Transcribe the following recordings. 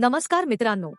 नमस्कार मित्रांनो.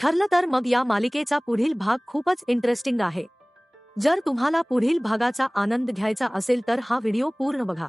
ठरलं तर मग या मालिकेचा पुढील भाग खूपच इंटरेस्टिंग आहे. जर तुम्हाला पुढील भागाचा आनंद घ्यायचा असेल तर हा व्हिडिओ पूर्ण बघा.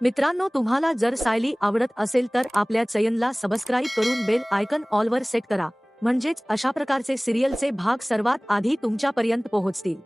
मित्रांनो तुम्हाला जर सायली आवडत असेल तर आपल्या चयनला सबस्क्राईब करून बेल आयकन ऑलवर सेट करा. म्हणजेच अशा प्रकारचे सिरियलचे भाग सर्वात आधी तुमच्यापर्यंत पोहोचतील.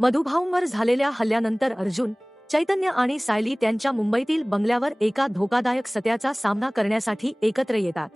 मधुभाऊंवर झालेल्या हल्ल्यानंतर अर्जुन चैतन्य आणि सायली त्यांच्या मुंबईतील बंगल्यावर एका धोकादायक सत्याचा सामना करण्यासाठी एकत्र येतात.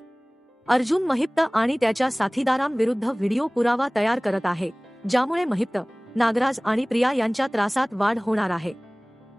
अर्जुन महिप्त आणि त्याच्या साथीदारांविरुद्ध व्हिडिओ पुरावा तयार करत आहे ज्यामुळे महिप्त नागराज आणि प्रिया यांच्या त्रासात वाढ होणार आहे.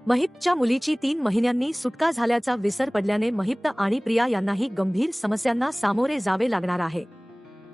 महिपच्या मुलीची तीन महिन्यांनी सुटका झाल्याचा विसर पडल्याने महिप्त आणि प्रिया यांनाही गंभीर समस्यांना सामोरे जावे लागणार आहे.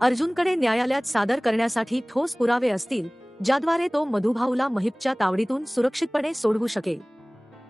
अर्जुनकडे न्यायालयात सादर करण्यासाठी ठोस पुरावे असतील ज्याद्वारे तो मधुभाऊला महिपच्या तावडीतून सुरक्षितपणे सोडवू शकेल.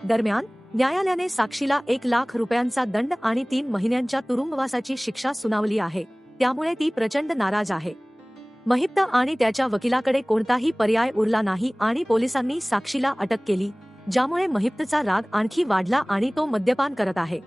दरम्यान न्यायालयाने साक्षीला एक लाख रुपयांचा दंड आणि तीन महिन्यांच्या तुरुंगवासाची शिक्षा सुनावली आहे. त्यामुळे ती प्रचंड नाराज आहे. महिप्त आणि त्याच्या वकिलाकडे कोणताही पर्याय उरला नाही आणि पोलिसांनी साक्षीला अटक केली ज्यामुळे महिप्तचा राग आणखी वाढला आणि तो मद्यपान करत आहे.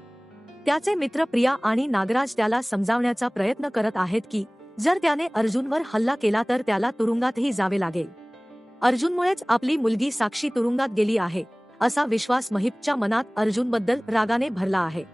त्याचे मित्र प्रिया आणि नागराज त्याला समजावण्याचा प्रयत्न करत आहेत की जर त्याने अर्जुनवर हल्ला केला तर त्याला तुरुंगातही जावे लागेल. अर्जुनमुळेच आपली मुलगी साक्षी तुरुंगात गेली आहे. असा विश्वास महिपच्या मनात अर्जुनबद्दल रागाने भरला आहे.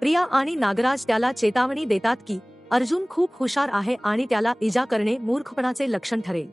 प्रिया आणि नागराज त्याला चेतावणी देतात की अर्जुन खूप हुशार आहे आणि त्याला इजा करणे मूर्खपणाचे लक्षण ठरेल.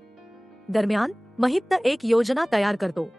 दरम्यान महिप्त एक योजना तयार करतो.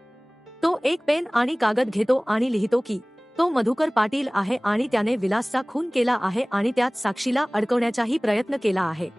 तो एक पेन आणि कागद घेतो आणि लिहितो की तो मधुकर पाटील आहे आणि त्याने विलासचा खून केला आहे आणि त्यात साक्षीला अडकवण्याचाही प्रयत्न केला आहे.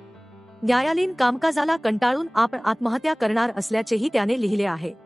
न्यायालयीन कामकाजाला कंटाळून आपण आत्महत्या करणार असल्याचेही त्याने लिहिले आहे.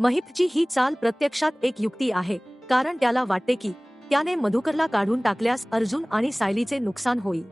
महितची ही चाल प्रत्यक्षात एक युक्ती आहे कारण त्याला वाटते की त्याने मधुकरला काढून टाकल्यास अर्जुन आणि सायलीचे नुकसान होईल.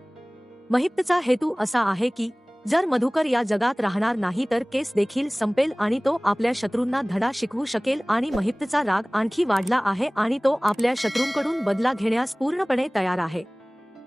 महितचा हेतू असा आहे की जर मधुकर या जगात राहणार नाही तर केस देखील संपेल आणि तो आपल्या शत्रूंना धडा शिकवू शकेल आणि महितचा राग आणखी वाढला आहे आणि तो आपल्या शत्रूंकडून बदला घेण्यास पूर्णपणे तयार आहे.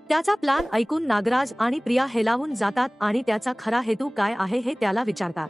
त्याचा प्लान ऐकून नागराज आणि प्रिया हेलावून जातात आणि त्याचा खरा हेतू काय आहे हे त्याला विचारतात.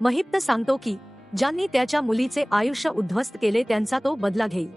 महिप्त सांगतो की ज्यांनी त्याच्या मुलीचे आयुष्य उद्ध्वस्त केले त्यांचा तो बदला घेईल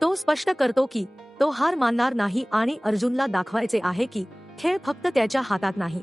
तो स्पष्ट करतो की तो हार मानणार नाही आणि अर्जुनला दाखवायचे आहे की खेळ फक्त त्याच्या हातात नाही.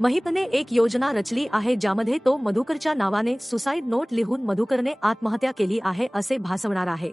महिपने एक योजना रचली आहे ज्यामध्ये तो मधुकरच्या नावाने सुसाईड नोट लिहून मधुकरने आत्महत्या केली आहे असे भासवणार आहे.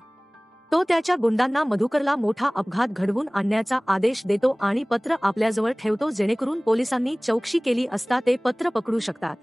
तो त्याच्या गुंडांना मधुकरला मोठा अपघात घडवून आणण्याचा आदेश देतो आणि पत्र आपल्याजवळ ठेवतो जेणेकरून पोलिसांनी चौकशी केली असता ते पत्र पकडू शकतात.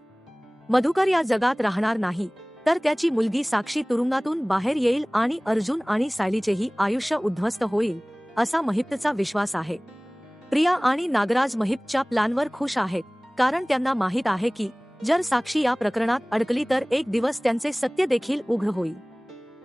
मधुकर या जगात राहणार नाही. तर त्याची मुलगी साक्षी तुरुंगातून बाहेर येईल आणि अर्जुन आणि सायलीचेही आयुष्य उद्ध्वस्त होईल असा महिप्तचा विश्वास आहे. प्रिया आणि नागराज महिप्तच्या प्लॅनवर खुश आहेत कारण त्यांना माहीत आहे की जर साक्षी या प्रकरणात अडकली तर एक दिवस त्यांचे सत्य देखील उघड होईल.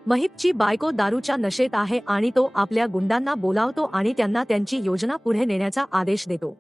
महिपची बायको दारूच्या नशेत आहे आणि तो आपल्या गुंडांना बोलावतो आणि त्यांना त्यांची योजना पुढे नेण्याचा आदेश देतो.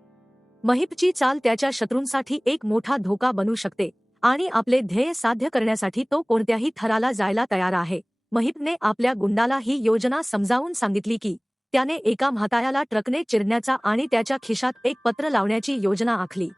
महिपची चाल त्याच्या शत्रूंसाठी एक मोठा धोका बनू शकते आणि आपले ध्येय साध्य करण्यासाठी तो कोणत्याही थराला जायला तयार आहे. महिपने आपल्या गुंडाला ही योजना समजावून सांगितली की त्याने एका म्हाताऱ्याला ट्रकने चिरण्याचा आणि त्याच्या खिशात एक पत्र लावण्याची योजना आखली.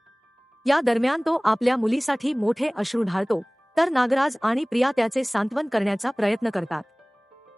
या दरम्यान तो आपल्या मुलीसाठी मोठे अश्रू ढाळतो तर नागराज आणि प्रिया त्याचे सांत्वन करण्याचा प्रयत्न करतात.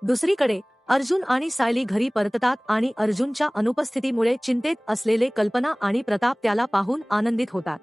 दुसरीकडे अर्जुन आणि सायली घरी परततात आणि अर्जुनच्या अनुपस्थितीमुळे चिंतेत असलेले कल्पना आणि प्रताप त्याला पाहून आनंदित होतात.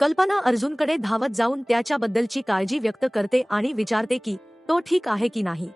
कल्पना अर्जुनकडे धावत जाऊन त्याच्याबद्दलची काळजी व्यक्त करते आणि विचारते की तो ठीक आहे की नाही?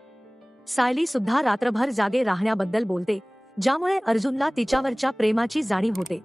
सायली सुद्धा रात्रभर जागे राहण्याबद्दल बोलते ज्यामुळे अर्जुनला तिच्यावरच्या प्रेमाची जाणीव होते.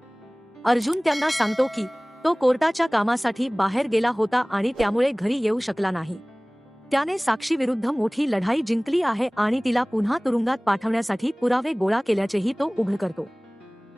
अर्जुन त्यांना सांगतो की तो कोर्टाच्या कामासाठी बाहेर गेला होता आणि त्यामुळे घरी येऊ शकला नाही. त्याने साक्षीविरुद्ध मोठी लढाई जिंकली आहे आणि तिला पुन्हा तुरुंगात पाठवण्यासाठी पुरावे गोळा केल्याचेही तो उघड करतो.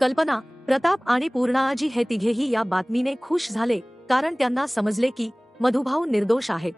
कल्पना प्रताप आणि पूर्णाजी हे तिघेही या बातमीने खुश झाले कारण त्यांना समजले की मधुभाऊ निर्दोष आहेत.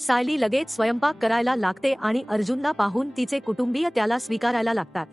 सायली लगेच स्वयंपाक करायला लागते आणि अर्जुनला पाहून तिचे कुटुंबीय त्याला स्वीकारायला लागतात.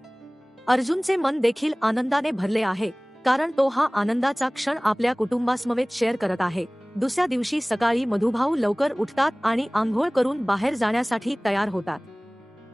अर्जुनचे मन देखील आनंदाने भरले आहे कारण तो हा आनंदाचा क्षण आपल्या कुटुंबासमवेत शेअर करत आहे. दुसऱ्या दिवशी सकाळी मधुभाऊ लवकर उठतात आणि आंघोळ करून बाहेर जाण्यासाठी तयार होतात.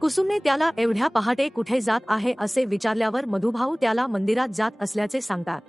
कुसुमने त्याला एवढ्या पहाटे कुठे जात आहे असे विचारल्यावर मधुभाऊ त्याला मंदिरात जात असल्याचे सांगतात.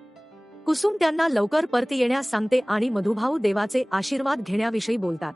कुसुम त्यांना लवकर परत येण्यास सांगते आणि मधुभाऊ देवाचे आशीर्वाद घेण्याविषयी बोलतात.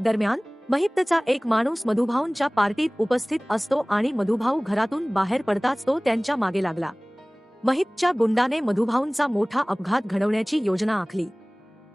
दरम्यान महिप्तचा एक माणूस मधुभाऊंच्या पार्टीत उपस्थित असतो आणि मधुभाऊ घरातून बाहेर पडताच तो त्यांच्या मागे लागला. महिपच्या गुंडाने मधुभाऊंचा मोठा अपघात घडवण्याची योजना आखली.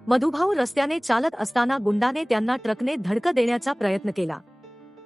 मधुभाऊ रस्त्याने चालत असताना गुंडाने त्यांना ट्रकने धडक देण्याचा प्रयत्न केला.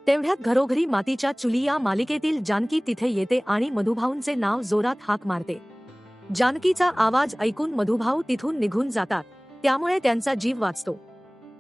तेवढ्यात घरोघरी मातीच्या चुली या मालिकेतील जानकी तिथे येते आणि मधुभाऊंचे नाव जोरात हाक मारते. जानकीचा आवाज ऐकून मधुभाऊ तिथून निघून जातात. त्यामुळे त्यांचा जीव वाचतो.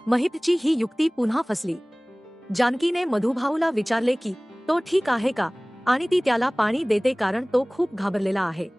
महिपची ही युक्ती पुन्हा फसली. जानकीने मधुभाऊला विचारले की तो ठीक आहे का? आणि ती त्याला पाणी देते कारण तो खूप घाबरलेला आहे.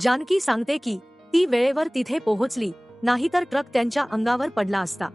जानकी सांगते की ती वेळेवर तिथे पोहोचली नाहीतर ट्रक त्यांच्या अंगावर पडला असता.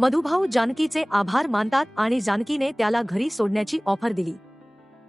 मधुभाऊ जानकीचे आभार मानतात आणि जानकीने त्याला घरी सोडण्याची ऑफर दिली.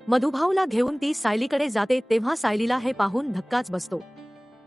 मधुभाऊला घेऊन ती सायलीकडे जाते तेव्हा सायलीला हे पाहून धक्काच बसतो.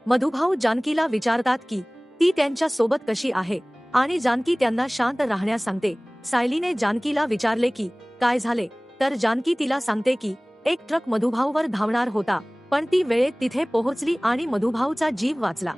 मधुभाऊ जानकीला विचारतात की ती त्यांच्यासोबत कशी आहे? आणि जानकी त्यांना शांत राहण्यास सांगते. सायलीने जानकीला विचारले की काय झाले? तर जानकी तिला सांगते की एक ट्रक मधुभाऊवर धावणार होता पण ती वेळेत तिथे पोहोचली आणि मधुभाऊचा जीव वाचला.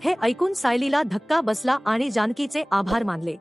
हे ऐकून सायलीला धक्का बसला आणि जानकीचे आभार मानले.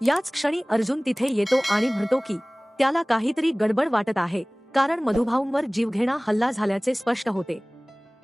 याच क्षणी अर्जुन तिथे येतो आणि म्हणतो की त्याला काहीतरी गडबड वाटत आहे कारण मधुभाऊंवर जीवघेणा हल्ला झाल्याचे स्पष्ट होते.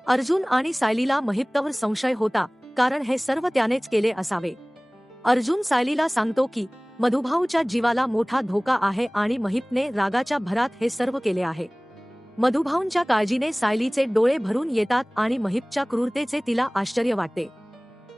अर्जुन आणि सायलीला महिप्तवर संशय होता कारण हे सर्व त्यानेच केले असावे. अर्जुन सायलीला सांगतो की मधुभाऊच्या जीवाला मोठा धोका आहे आणि महिपने रागाच्या भरात हे सर्व केले आहे. मधुभाऊंच्या काळजीने सायलीचे डोळे भरून येतात आणि महिपच्या क्रूरतेचे तिला आश्चर्य वाटते.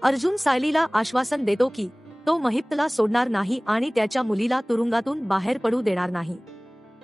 अर्जुन सायलीला आश्वासन देतो की तो महिप्तला सोडणार नाही आणि त्याच्या मुलीला तुरुंगातून बाहेर पडू देणार नाही.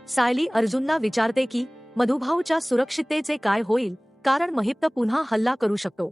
सायली अर्जुनला विचारते की मधुभाऊच्या सुरक्षिततेचे काय होईल कारण महिप्त पुन्हा हल्ला करू शकतो.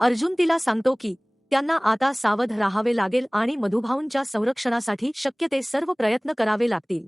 अर्जुन तिला सांगतो की त्यांना आता सावध राहावे लागेल आणि मधुभाऊंच्या संरक्षणासाठी शक्य ते सर्व प्रयत्न करावे लागतील.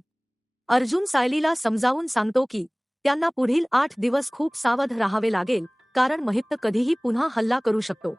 अर्जुन सायलीला समजावून सांगतो की त्यांना पुढील आठ दिवस खूप सावध राहावे लागेल कारण महिप्त कधीही पुन्हा हल्ला करू शकतो.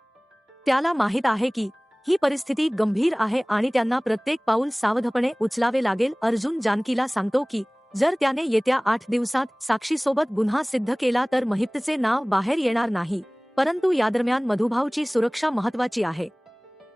त्याला माहीत आहे की ही परिस्थिती गंभीर आहे आणि त्यांना प्रत्येक पाऊल सावधपणे उचलावे लागेल. अर्जुन जानकीला सांगतो की जर त्याने येत्या आठ दिवसात साक्षीसोबत गुन्हा सिद्ध केला तर महितचे नाव बाहेर येणार नाही. परंतु यादरम्यान मधुभाऊची सुरक्षा महत्वाची आहे.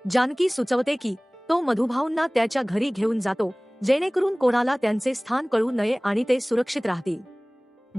जानकी सुचवते की तो मधुभाऊंना त्याच्या घरी घेऊन जातो जेणेकरून कोणाला त्यांचे स्थान कळू नये आणि ते सुरक्षित राहतील.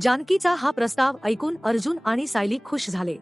जानकीचा हा प्रस्ताव ऐकून अर्जुन आणि सायली खुश झाले.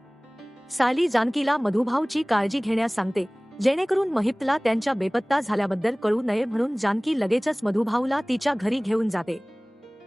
सायली जानकीला मधुभाऊची काळजी घेण्यास सांगते जेणेकरून महिपला त्यांच्या बेपत्ता झाल्याबद्दल कळू नये म्हणून जानकी लगेचच मधुभाऊला तिच्या घरी घेऊन जाते.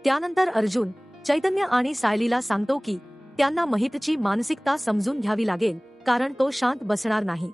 त्यानंतर अर्जुन चैतन्य आणि सायलीला सांगतो की त्यांना महितची मानसिकता समजून घ्यावी लागेल कारण तो शांत बसणार नाही.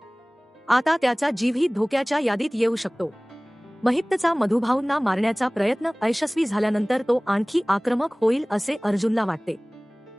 आता त्याचा जीवही धोक्याच्या यादीत येऊ शकतो. महिप्तचा मधुभाऊंना मारण्याचा प्रयत्न अयशस्वी झाल्यानंतर तो आणखी आक्रमक होईल असे अर्जुनला वाटते.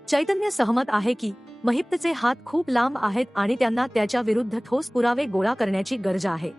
चैतन्य सहमत आहे की महिप्तचे हात खूप लांब आहेत आणि त्यांना त्याच्या विरुद्ध ठोस पुरावे गोळा करण्याची गरज आहे.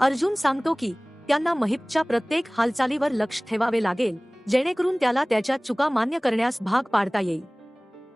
अर्जुन सांगतो की त्यांना महिपच्या प्रत्येक हालचालीवर लक्ष ठेवावे लागेल जेणेकरून त्याला त्याच्या चुका मान्य करण्यास भाग पाडता येईल.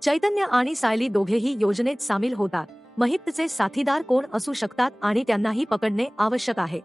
चैतन्य आणि सायली दोघेही योजनेत सामील होतात. महिप्तचे साथीदार कोण असू शकतात आणि त्यांनाही पकडणे आवश्यक आहे.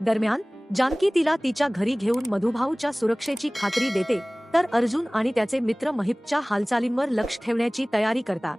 दरम्यान जानकी तिला तिच्या घरी घेऊन मधुभाऊच्या सुरक्षेची खात्री देते. तर अर्जुन आणि त्याचे मित्र महिपच्या हालचालींवर लक्ष ठेवण्याची तयारी करतात.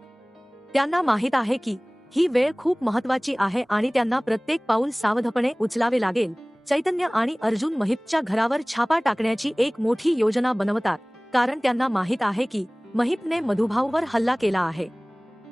त्यांना माहीत आहे की ही वेळ खूप महत्वाची आहे आणि त्यांना प्रत्येक पाऊल सावधपणे उचलावे लागेल. चैतन्य आणि अर्जुन महिपच्या घरावर छापा टाकण्याची एक मोठी योजना बनवतात कारण त्यांना माहीत आहे की महिपने मधुभाऊवर हल्ला केला आहे.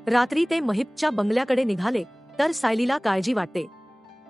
रात्री ते महिपच्या बंगल्याकडे निघाले तर सायलीला काळजी वाटते.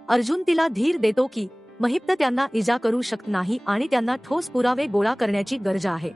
अर्जुन तिला धीर देतो की महिप्त त्यांना इजा करू शकत नाही आणि त्यांना ठोस पुरावे गोळा करण्याची गरज आहे.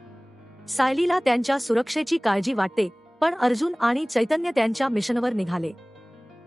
सायलीला त्यांच्या सुरक्षेची काळजी वाटते पण अर्जुन आणि चैतन्य त्यांच्या मिशनवर निघाले.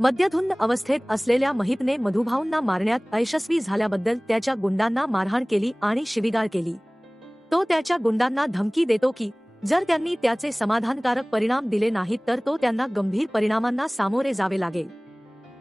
मद्यधुंद अवस्थेत असलेल्या महिपने मधुभाऊंना मारण्यात अयशस्वी झाल्याबद्दल त्याच्या गुंडांना मारहाण केली आणि शिविगाळ केली. तो त्याच्या गुंडांना धमकी देतो की जर त्यांनी त्याचे समाधानकारक परिणाम दिले नाहीत तर तो त्यांना गंभीर परिणामांना सामोरे जावे लागेल.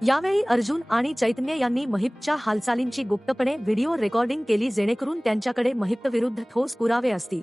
यावेळी अर्जुन आणि चैतन्य यांनी महिपच्या हालचालींची गुप्तपणे व्हिडिओ रेकॉर्डिंग केली जेणेकरून त्यांच्याकडे महिपविरुद्ध ठोस पुरावे असतील.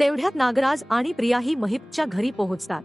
तेवढ्यात नागराज आणि प्रियाही महिपच्या घरी पोहोचतात.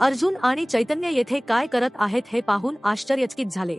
अर्जुन आणि चैतन्य येथे काय करत आहेत हे पाहून आश्चर्यचकित झाले.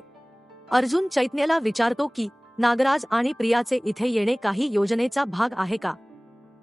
अर्जुन चैतन्यला विचारतो की नागराज आणि प्रियाचे इथे येणे काही योजनेचा भाग आहे का?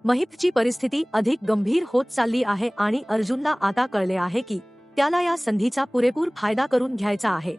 महिपची परिस्थिती अधिक गंभीर होत चालली आहे आणि अर्जुनला आता कळले आहे की त्याला या संधीचा पुरेपूर फायदा करून घ्यायचा आहे.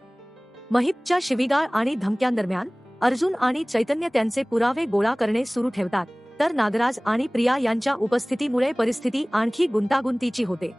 महितच्या शिविगाळ आणि धमक्यांदरम्यान अर्जुन आणि चैतन्य त्यांचे पुरावे गोळा करणे सुरू ठेवतात. तर नागराज आणि प्रिया यांच्या उपस्थितीमुळे परिस्थिती आणखी गुंतागुंतीची होते.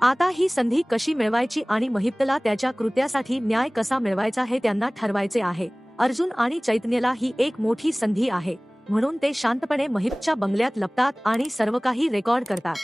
आता ही संधी कशी मिळवायची आणि महिप्तला त्याच्या कृत्यासाठी न्याय कसा मिळवायचा हे त्यांना ठरवायचे आहे. अर्जुन आणि चैतन्यला ही एक मोठी संधी आहे. म्हणून ते शांतपणे महिपच्या बंगल्यात लपतात आणि सर्व काही रेकॉर्ड करतात.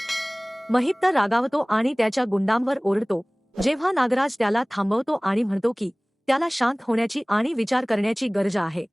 महिप्त रागावतो आणि त्याच्या गुंडांवर ओरडतो. जेव्हा नागराज त्याला थांबवतो आणि म्हणतो की त्याला शांत होण्याची आणि विचार करण्याची गरज आहे.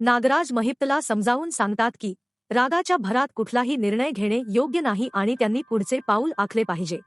नागराज महिप्तला समजावून सांगतात की रागाच्या भरात कुठलाही निर्णय घेणे योग्य नाही आणि त्यांनी पुढचे पाऊल आखले पाहिजे.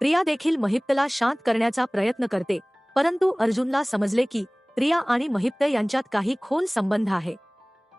प्रिया देखील महिप्तला शांत करण्याचा प्रयत्न करते परंतु अर्जुनला समजले की प्रिया आणि महिप्त यांच्यात काही खोल संबंध आहे.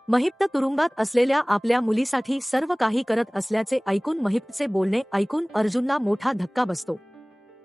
महिप्त तुरुंगात असलेल्या आपल्या मुलीसाठी सर्व काही करत असल्याचे ऐकून महिप्तचे बोलणे ऐकून अर्जुनला मोठा धक्का बसतो.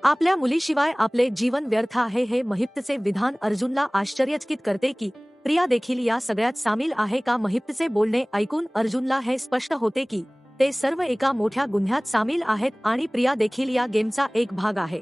आपल्या मुलीशिवाय आपले जीवन व्यर्थ आहे हे महिप्तचे विधान अर्जुनला आश्चर्यचकित करते की प्रिया देखील या सगळ्यात सामील आहे का? महिप्तचे बोलणे ऐकून अर्जुनला हे स्पष्ट होते की ते सर्व एका मोठ्या गुन्ह्यात सामील आहेत आणि प्रिया देखील या गेमचा एक भाग आहे.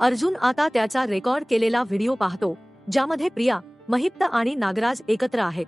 अर्जुन आता त्याचा रेकॉर्ड केलेला व्हिडिओ पाहतो ज्यामध्ये प्रिया महिप्त आणि नागराज एकत्र आहेत.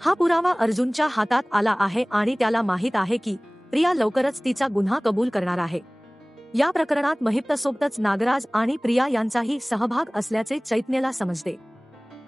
हा पुरावा अर्जुनच्या हातात आला आहे आणि त्याला माहीत आहे की प्रिया लवकरच तिचा गुन्हा कबूल करणार आहे. या प्रकरणात महिप्तसोबतच नागराज आणि प्रिया यांचाही सहभाग असल्याचे चैतन्यला समजते.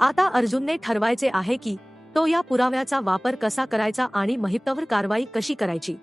आता अर्जुनने ठरवायचे आहे की तो या पुराव्याचा वापर कसा करायचा आणि महिप्तवर कारवाई कशी करायची?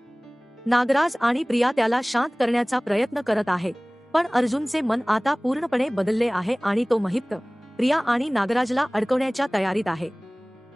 नागराज आणि प्रिया त्याला शांत करण्याचा प्रयत्न करत आहे पण अर्जुनचे मन आता पूर्णपणे बदलले आहे आणि तो महिप्त प्रिया आणि नागराजला अडकवण्याच्या तयारीत आहे.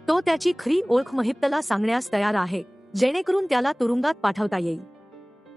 तो त्याची खरी ओळख महिप्तला सांगण्यास तयार आहे जेणेकरून त्याला तुरुंगात पाठवता येईल.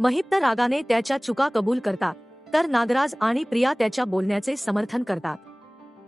महिप्त रागाने त्याच्या चुका कबूल करतात तर नागराज आणि प्रिया त्याच्या बोलण्याचे समर्थन करतात.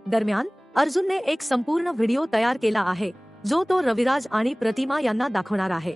दरम्यान अर्जुनने एक संपूर्ण व्हिडिओ तयार केला आहे जो तो रविराज आणि प्रतिमा यांना दाखवणार आहे.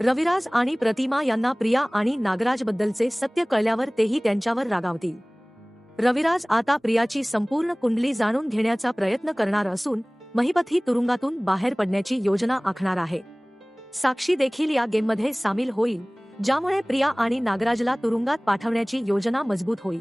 रविराज आणि प्रतिमा यांना प्रिया आणि नागराज बद्दलचे सत्य कळल्यावर तेही त्यांच्यावर रागावतील. रविराज आता प्रियाची संपूर्ण कुंडली जाणून घेण्याचा प्रयत्न करणार असून महिपथी तुरुंगातून बाहेर पडण्याची योजना आखणार आहे. साक्षी देखील या गेममध्ये सामील होईल ज्यामुळे प्रिया आणि नागराजला तुरुंगात पाठवण्याची योजना मजबूत होईल.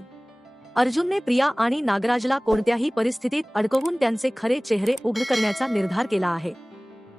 अर्जुनने प्रिया आणि नागराजला कोणत्याही परिस्थितीत अडकवून त्यांचे खरे चेहरे उघड करण्याचा निर्धार केला आहे.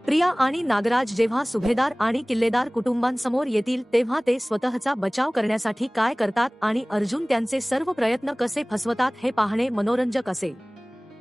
प्रिया आणि नागराज जेव्हा सुभेदार आणि किल्लेदार कुटुंबांसमोर येतील तेव्हा ते स्वतःचा बचाव करण्यासाठी काय करतात आणि अर्जुन त्यांचे सर्व प्रयत्न कसे फसवतात हे पाहणे मनोरंजक असेल.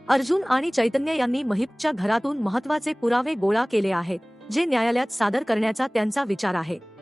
अर्जुन आणि चैतन्य यांनी महिपच्या घरातून महत्त्वाचे पुरावे गोळा केले आहेत जे न्यायालयात सादर करण्याचा त्यांचा विचार आहे.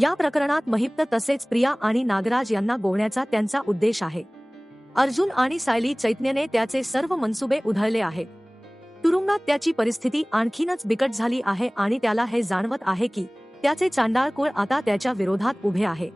या प्रकरणात महिप्त तसेच प्रिया आणि नागराज यांना गोवण्याचा त्यांचा उद्देश आहे. अर्जुन आणि सायली चैतन्यने त्याचे सर्व मनसुबे उधळले आहेत. तुरुंगात त्याची परिस्थिती आणखीनच बिकट झाली आहे आणि त्याला हे जाणवत आहे की त्याचे चांडाळकुळ आता त्याच्या विरोधात उभे आहे.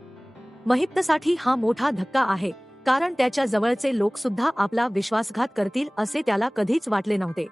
महिप्तसाठी हा मोठा धक्का आहे कारण त्याच्या जवळचे लोक सुद्धा आपला विश्वासघात करतील असे त्याला कधीच वाटले नव्हते.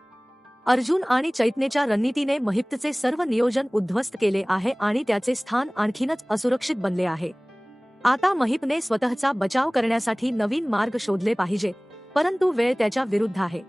अर्जुन आणि चैतन्यच्या रणनीतीने महिप्तचे सर्व नियोजन उद्ध्वस्त केले आहे आणि त्याचे स्थान आणखीनच असुरक्षित बनले आहे. आता महिपने स्वतःचा बचाव करण्यासाठी नवीन मार्ग शोधले पाहिजे परंतु वेळ त्याच्या विरुद्ध आहे.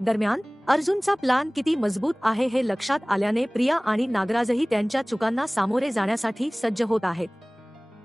दरम्यान अर्जुनचा प्लान किती मजबूत आहे हे लक्षात आल्याने प्रिया आणि नागराजही त्यांच्या चुकांना सामोरे जाण्यासाठी सज्ज होत आहेत.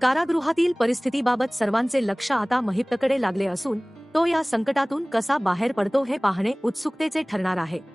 कारागृहातील परिस्थितीबाबत सर्वांचे लक्ष आता महिप्तकडे लागले असून तो या संकटातून कसा बाहेर पडतो हे पाहणे उत्सुकतेचे ठरणार आहे.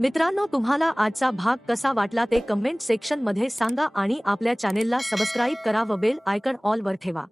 मित्रांनो तुम्हाला आजचा भाग कसा वाटला ते कमेंट सेक्शनमध्ये सांगा आणि आपल्या चॅनेलला सबस्क्राईब करा व बेल आयकन ऑल वर ठेवा.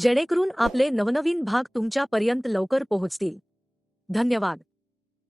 जेणेकरून आपले नवनवीन भाग तुमच्यापर्यंत लवकर पोहोचतील. धन्यवाद.